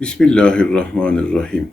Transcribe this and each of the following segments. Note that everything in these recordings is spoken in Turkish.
Bismillahirrahmanirrahim.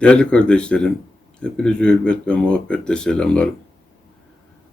Değerli kardeşlerim, hepinizi hürmet ve muhabbetle selamlarım.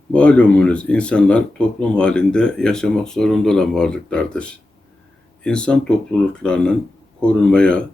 Malumunuz insanlar toplum halinde yaşamak zorunda olan varlıklardır. İnsan topluluklarının korunmaya,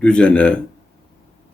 düzene,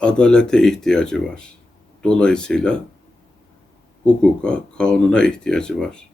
adalete ihtiyacı var. Dolayısıyla hukuka, kanuna ihtiyacı var.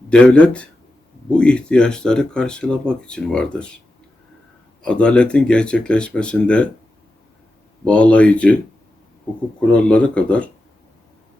Devlet bu ihtiyaçları karşılamak için vardır. Adaletin gerçekleşmesinde bağlayıcı hukuk kuralları kadar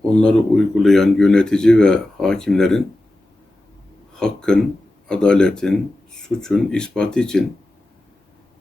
onları uygulayan yönetici ve hakimlerin hakkın, adaletin, suçun ispatı için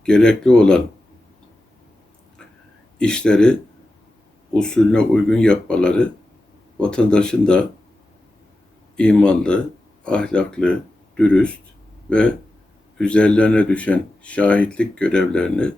gerekli olan işleri usulüne uygun yapmaları vatandaşın da imanlı, ahlaklı, dürüst ve üzerlerine düşen şahitlik görevlerini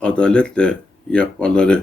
adaletle yapmaları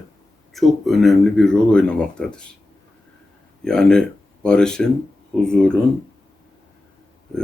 çok önemli bir rol oynamaktadır. Yani barışın, huzurun, e,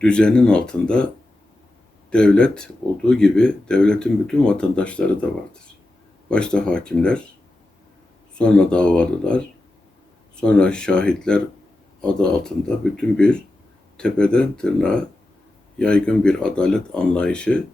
düzenin altında devlet olduğu gibi devletin bütün vatandaşları da vardır. Başta hakimler, sonra davalılar, sonra şahitler adı altında bütün bir tepeden tırnağa yaygın bir adalet anlayışı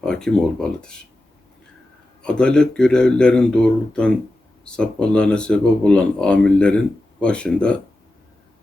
hakim olmalıdır. Adalet görevlilerin doğruluktan sapmalarına sebep olan amillerin başında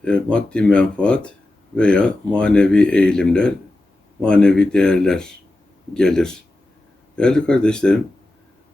e, maddi menfaat veya manevi eğilimler, manevi değerler gelir. Değerli kardeşlerim,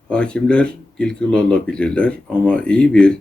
hakimler ilgili olabilirler ama iyi bir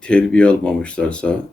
terbiye almamışlarsa,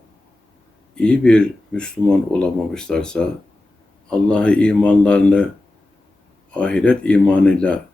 iyi bir Müslüman olamamışlarsa, Allah'a imanlarını ahiret imanıyla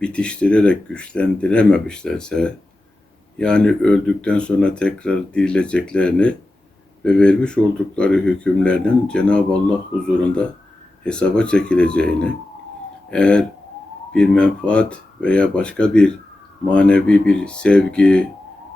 bitiştirerek güçlendirememişlerse, yani öldükten sonra tekrar dirileceklerini ve vermiş oldukları hükümlerinin Cenab-ı Allah huzurunda hesaba çekileceğini, eğer bir menfaat veya başka bir manevi bir sevgi,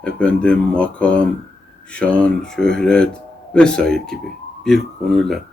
efendim makam, şan, şöhret, vesaire gibi bir konuyla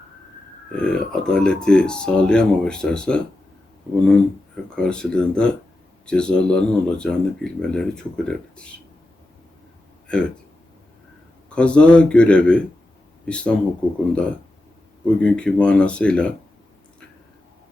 e, adaleti sağlayamamışlarsa bunun karşılığında cezaların olacağını bilmeleri çok önemlidir. Evet. Kaza görevi İslam hukukunda bugünkü manasıyla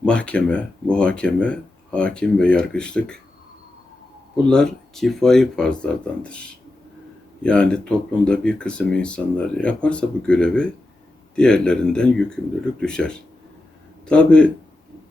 mahkeme, muhakeme, hakim ve yargıçlık bunlar kifayi farzlardandır. Yani toplumda bir kısım insanlar yaparsa bu görevi diğerlerinden yükümlülük düşer. Tabi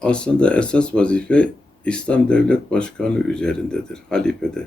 aslında esas vazife İslam Devlet Başkanı üzerindedir, halifede.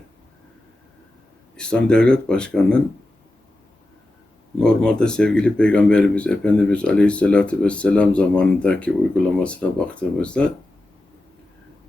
İslam Devlet Başkanı'nın normalde sevgili Peygamberimiz Efendimiz Aleyhisselatü Vesselam zamanındaki uygulamasına baktığımızda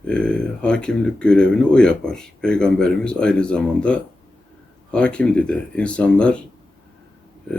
e, hakimlik görevini o yapar. Peygamberimiz aynı zamanda hakimdi de. İnsanlar e,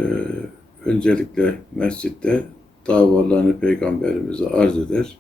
öncelikle mescitte davalarını peygamberimize arz eder.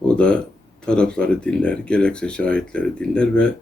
O da tarafları dinler, gerekse şahitleri dinler ve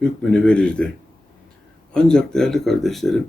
hükmünü verirdi. Ancak değerli kardeşlerim,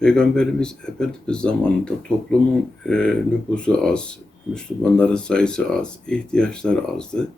Peygamberimiz Efendimiz zamanında toplumun e, nüfusu az, Müslümanların sayısı az, ihtiyaçlar azdı.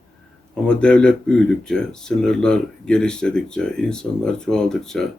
Ama devlet büyüdükçe, sınırlar geliştirdikçe, insanlar çoğaldıkça,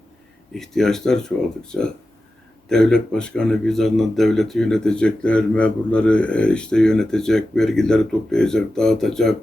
ihtiyaçlar çoğaldıkça devlet başkanı bizatinden devleti yönetecekler, memurları e, işte yönetecek, vergileri toplayacak, dağıtacak,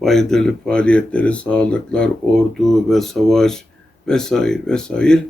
bayındırlık faaliyetleri, sağlıklar, ordu ve savaş vesaire vesaire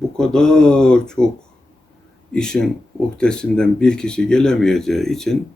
bu kadar çok işin uhdesinden bir kişi gelemeyeceği için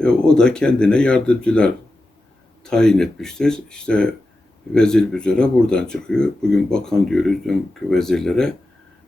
e, o da kendine yardımcılar tayin etmiştir. İşte vezir büzere buradan çıkıyor. Bugün bakan diyoruz dünkü vezirlere.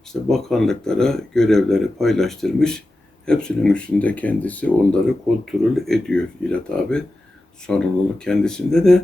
İşte bakanlıklara görevleri paylaştırmış. Hepsinin üstünde kendisi onları kontrol ediyor İlat abi. Sorumluluk kendisinde de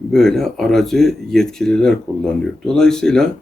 böyle aracı yetkililer kullanıyor. Dolayısıyla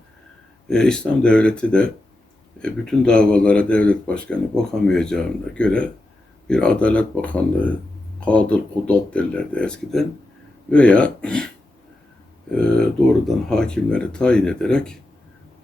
e, İslam devleti de e, bütün davalara devlet başkanı bakamayacağına göre bir Adalet Bakanlığı, Kadır Kudat derlerdi eskiden veya doğrudan hakimleri tayin ederek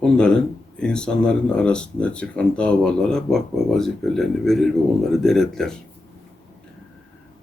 onların insanların arasında çıkan davalara bakma vazifelerini verir ve onları denetler.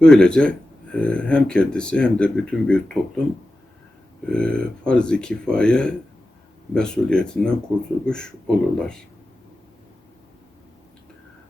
Böylece e, hem kendisi hem de bütün bir toplum e, farz-ı kifaye mesuliyetinden kurtulmuş olurlar.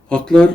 Haklar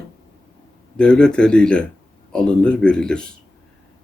devlet eliyle alınır, verilir.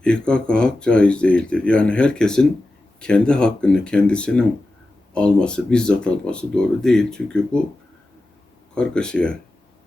İhkaka hak caiz değildir. Yani herkesin kendi hakkını kendisinin alması, bizzat alması doğru değil. Çünkü bu kargaşaya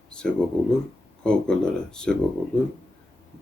sebep olur, kavgalara sebep olur,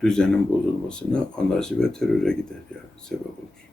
düzenin bozulmasına, anarşi ve teröre gider yani sebep olur.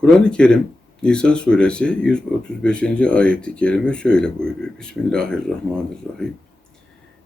Kur'an-ı Kerim Nisa suresi 135. ayeti kerime şöyle buyuruyor. Bismillahirrahmanirrahim.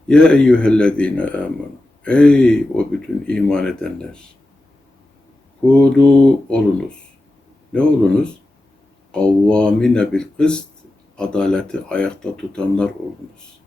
Ya eyyühellezine amenu. Ey o bütün iman edenler. Kudu olunuz. Ne olunuz? Kavvamine bil kıst. Adaleti ayakta tutanlar olunuz.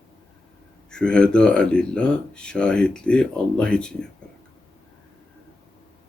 Şüheda lillah. Şahitliği Allah için yaparak.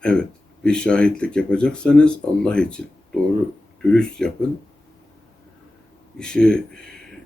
Evet. Bir şahitlik yapacaksanız Allah için doğru dürüst yapın. İşi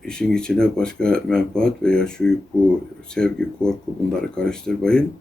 işin içine başka menfaat veya şu bu sevgi, korku bunları karıştırmayın.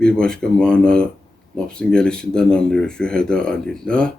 Bir başka mana lafzın gelişinden anlıyor. Şüheda alillah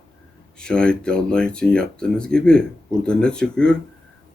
şahitli Allah için yaptığınız gibi burada ne çıkıyor?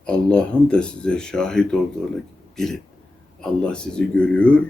Allah'ın da size şahit olduğunu bilin. Allah sizi görüyor.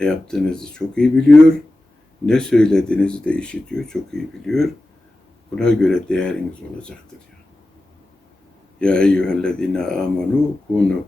Ne yaptığınızı çok iyi biliyor. Ne söylediğinizi de işitiyor, çok iyi biliyor. Buna göre değeriniz olacaktır. Ya eyyühellezine amenu kunu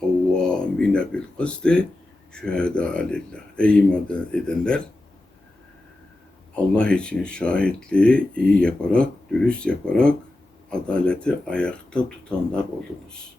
kavvamine bil kısti şüheda alillah. Ey iman edenler Allah için şahitliği iyi yaparak, dürüst yaparak adaleti ayakta tutanlar olunuz.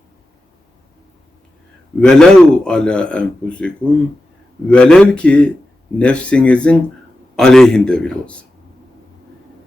Velev ala enfusikum velev ki nefsinizin aleyhinde bile olsa.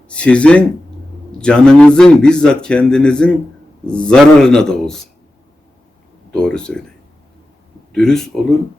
Sizin canınızın bizzat kendinizin zararına da olsa. Doğru söyleyin. Dürüst olun,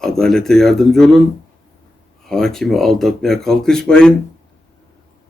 adalete yardımcı olun, hakimi aldatmaya kalkışmayın,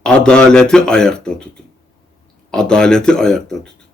adaleti ayakta tutun. Adaleti ayakta tutun.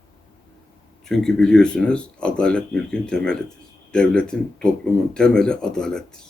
Çünkü biliyorsunuz adalet mülkün temelidir. Devletin, toplumun temeli adalettir.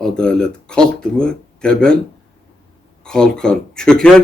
Adalet kalktı mı tebel kalkar, çöker,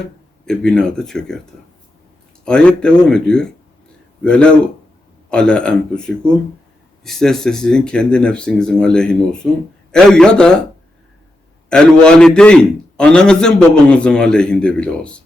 e binada çöker tabi. Ayet devam ediyor. Velev ala enfusikum isterse sizin kendi nefsinizin aleyhine olsun. Ev ya da el valideyn ananızın babanızın aleyhinde bile olsa.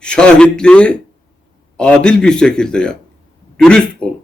Şahitliği adil bir şekilde yap. Dürüst ol.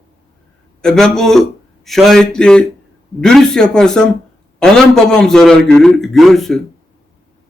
E ben bu şahitliği dürüst yaparsam anam babam zarar görür, görsün.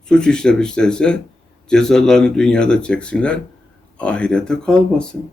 Suç işlemişlerse cezalarını dünyada çeksinler, ahirete kalmasın.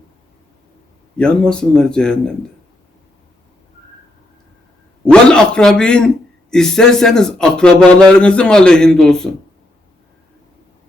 Yanmasınlar cehennemde. Vel akrabin isterseniz akrabalarınızın aleyhinde olsun.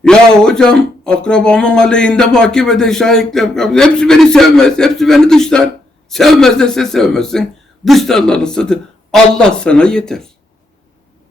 Ya hocam akrabamın aleyhinde mahkemede şahitlik yapıyor. Hepsi beni sevmez, hepsi beni dışlar. Sevmez dese sevmezsin. Dışlarlarsa da Allah sana yeter.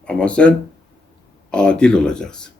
Ama sen adil olacaksın.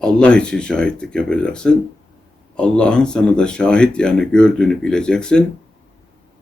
Allah için şahitlik yapacaksın. Allah'ın sana da şahit yani gördüğünü bileceksin.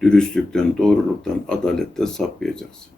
Dürüstlükten, doğruluktan, adaletten sapmayacaksın.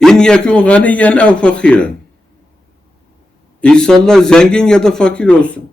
İn yekun ganiyen ev fakiren. İnsanlar zengin ya da fakir olsun.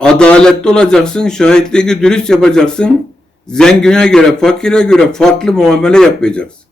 Adaletli olacaksın, şahitliği dürüst yapacaksın. Zengine göre, fakire göre farklı muamele yapmayacaksın.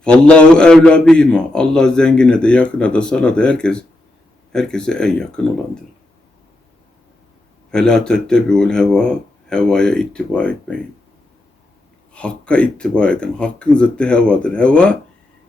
Fallahu evla bihima. Allah zengine de yakına da sana da herkes herkese en yakın olandır. Fela tettebiul heva hevaya ittiba etmeyin. Hakka ittiba edin. Hakkın zıttı hevadır. Heva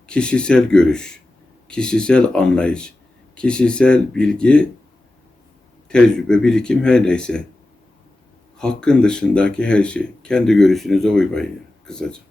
kişisel görüş, kişisel anlayış, kişisel bilgi, tecrübe, birikim her neyse. Hakkın dışındaki her şey. Kendi görüşünüze uymayın kısaca.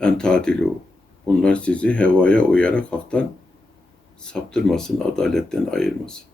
En tadilu. Bunlar sizi hevaya uyarak haktan saptırmasın, adaletten ayırmasın.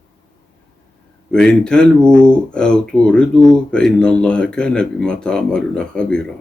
Ve in telvu ev turidu fe innallaha kana bima ta'maluna habira.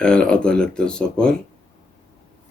Eğer adaletten sapar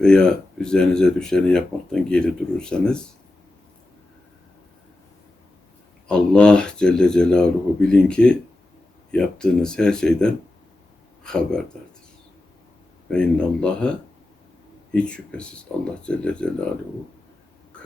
veya üzerinize düşeni yapmaktan geri durursanız Allah Celle Celaluhu bilin ki yaptığınız her şeyden haberdardır. Ve innallaha hiç şüphesiz Allah Celle Celaluhu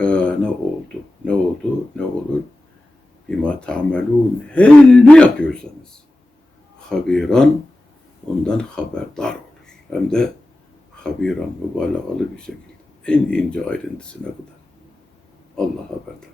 kâne oldu. Ne oldu? Ne olur? Bima ta'melûn. Her ne yapıyorsanız. Habiran ondan haberdar olur. Hem de habiran mübalağalı bir şekilde. En ince ayrıntısına kadar. Allah haberdardır.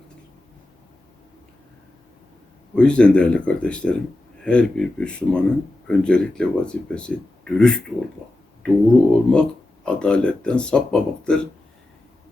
O yüzden değerli kardeşlerim, her bir Müslümanın öncelikle vazifesi dürüst olmak, doğru olmak, adaletten sapmamaktır.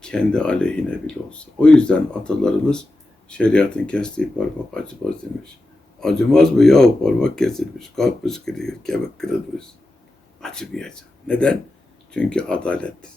Kendi aleyhine bile olsa. O yüzden atalarımız şeriatın kestiği parmak acımaz demiş. Acımaz mı? Ya parmak kesilmiş, kalkmış kırıyor, kemik kırılmış. Acımayacak. Neden? Çünkü adalettir.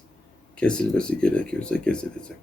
Kesilmesi gerekiyorsa kesilecek.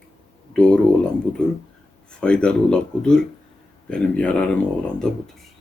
Doğru olan budur, faydalı olan budur, benim yararıma olan da budur.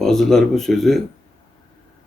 Bazıları bu sözü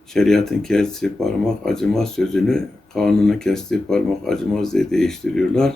şeriatın kestiği parmak acımaz sözünü kanunun kestiği parmak acımaz diye değiştiriyorlar.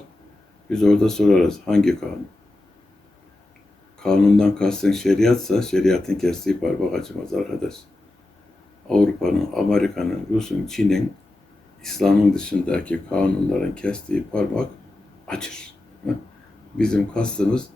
Biz orada sorarız hangi kanun? Kanundan kastın şeriatsa şeriatın kestiği parmak acımaz arkadaş. Avrupa'nın, Amerika'nın, Rus'un, Çin'in, İslam'ın dışındaki kanunların kestiği parmak acır. Bizim kastımız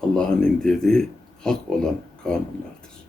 Allah'ın indirdiği hak olan kanunlardır.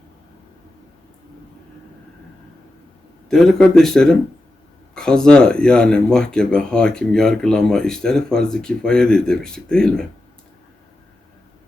Değerli kardeşlerim, kaza yani mahkeme, hakim, yargılama işleri farz-ı kifayedir demiştik değil mi?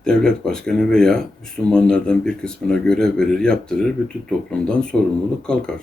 Devlet başkanı veya Müslümanlardan bir kısmına görev verir, yaptırır, bütün toplumdan sorumluluk kalkar.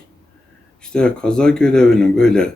İşte kaza görevinin böyle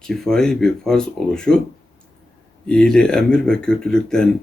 kifayi bir farz oluşu, iyiliği emir ve kötülükten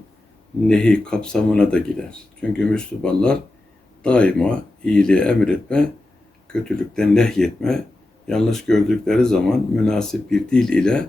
nehi kapsamına da girer. Çünkü Müslümanlar daima iyiliği emretme, kötülükten nehyetme, yanlış gördükleri zaman münasip bir dil ile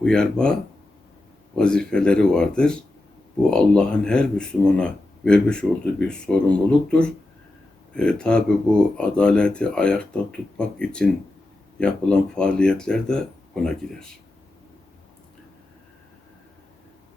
uyarma vazifeleri vardır. Bu Allah'ın her Müslümana vermiş olduğu bir sorumluluktur. E, Tabi bu adaleti ayakta tutmak için yapılan faaliyetler de buna girer.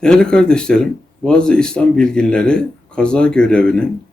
Değerli kardeşlerim, bazı İslam bilginleri kaza görevinin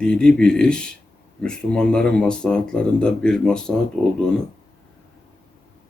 dini bir iş, Müslümanların maslahatlarında bir maslahat olduğunu,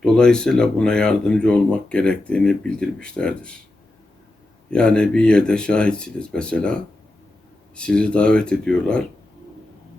dolayısıyla buna yardımcı olmak gerektiğini bildirmişlerdir. Yani bir yerde şahitsiniz mesela, sizi davet ediyorlar.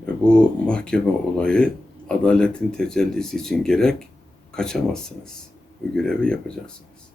ve Bu mahkeme olayı adaletin tecellisi için gerek kaçamazsınız. Bu görevi yapacaksınız.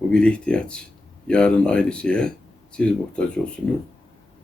Bu bir ihtiyaç. Yarın aynı şeye siz muhtaç olsunuz.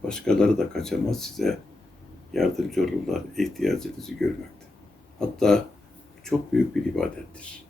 Başkaları da kaçamaz size yardımcı olurlar ihtiyacınızı görmekte. Hatta çok büyük bir ibadettir.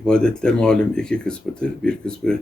İbadetler malum iki kısmıdır. Bir kısmı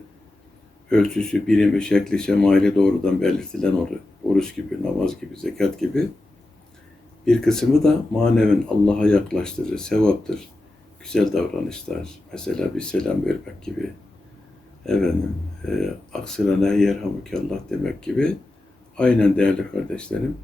ölçüsü, birimi, şekli, şemali doğrudan belirtilen oruç gibi, namaz gibi, zekat gibi. Bir kısmı da manevin Allah'a yaklaştırır, sevaptır. Güzel davranışlar, mesela bir selam vermek gibi, efendim, e, aksırana yerhamukallah demek gibi. Aynen değerli kardeşlerim,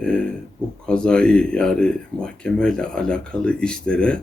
e, bu kazayı yani mahkemeyle alakalı işlere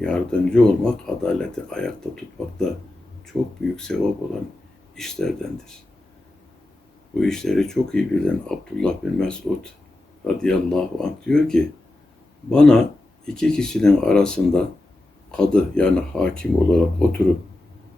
yardımcı olmak, adaleti ayakta tutmakta çok büyük sevap olan işlerdendir. Bu işleri çok iyi bilen Abdullah bin Mesud radıyallahu anh diyor ki, bana iki kişinin arasında kadı yani hakim olarak oturup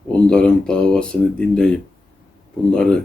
onların davasını dinleyip bunları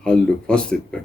hallü fast etmek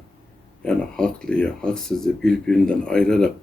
yani haklıyı, haksızı birbirinden ayırarak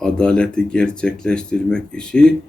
adaleti gerçekleştirmek işi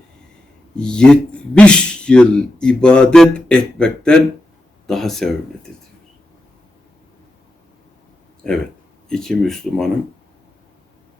70 yıl ibadet etmekten daha sevimlidir. Evet, iki Müslümanın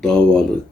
davalı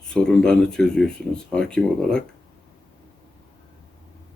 sorunlarını çözüyorsunuz hakim olarak.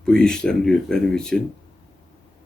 Bu işlem diyor benim için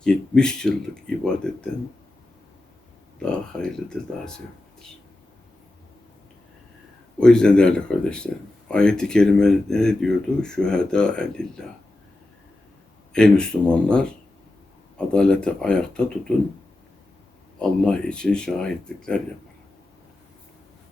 70 yıllık ibadetten daha hayırlıdır, daha sevimlidir. O yüzden değerli kardeşlerim, ayet-i kerime ne diyordu? Şüheda elillah. Ey Müslümanlar, adaleti ayakta tutun, Allah için şahitlikler yapar.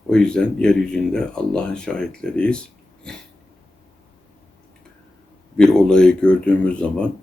O yüzden yeryüzünde Allah'ın şahitleriyiz. Bir olayı gördüğümüz zaman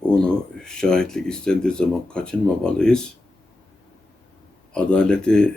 onu şahitlik istendiği zaman kaçınmamalıyız. Adaleti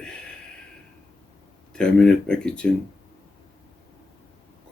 temin etmek için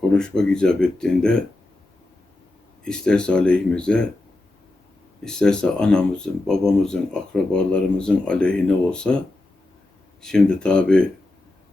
konuşmak icap ettiğinde isterse aleyhimize, isterse anamızın, babamızın, akrabalarımızın aleyhine olsa, şimdi tabi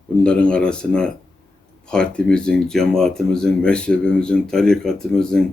bunların arasına partimizin, cemaatimizin, mezhebimizin, tarikatımızın,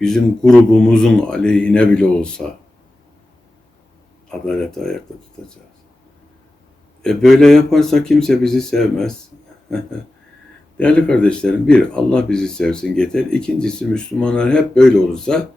bizim grubumuzun aleyhine bile olsa adaleti ayakta tutacağız. E böyle yaparsa kimse bizi sevmez. Değerli kardeşlerim, bir, Allah bizi sevsin yeter. İkincisi, Müslümanlar hep böyle olursa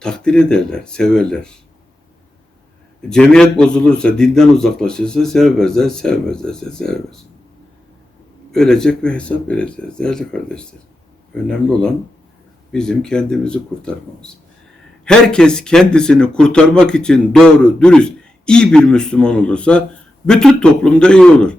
takdir ederler, severler. Cemiyet bozulursa, dinden uzaklaşırsa sevmezler, sevmezlerse sevmez. Ölecek ve hesap vereceğiz değerli kardeşlerim. Önemli olan bizim kendimizi kurtarmamız. Herkes kendisini kurtarmak için doğru, dürüst, iyi bir Müslüman olursa bütün toplumda iyi olur.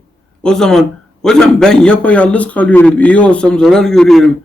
O zaman hocam ben yapayalnız kalıyorum, iyi olsam zarar görüyorum.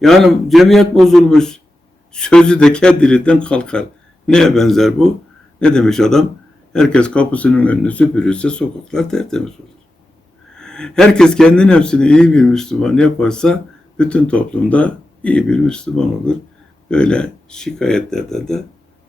Yani cemiyet bozulmuş. Sözü de kendiliğinden kalkar. Neye benzer bu? Ne demiş adam? Herkes kapısının önünü süpürürse sokaklar tertemiz olur. Herkes kendi nefsini iyi bir Müslüman yaparsa bütün toplumda iyi bir Müslüman olur. Böyle şikayetlerden de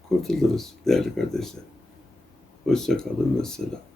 kurtuluruz değerli kardeşler. Hoşça kalın ve selam.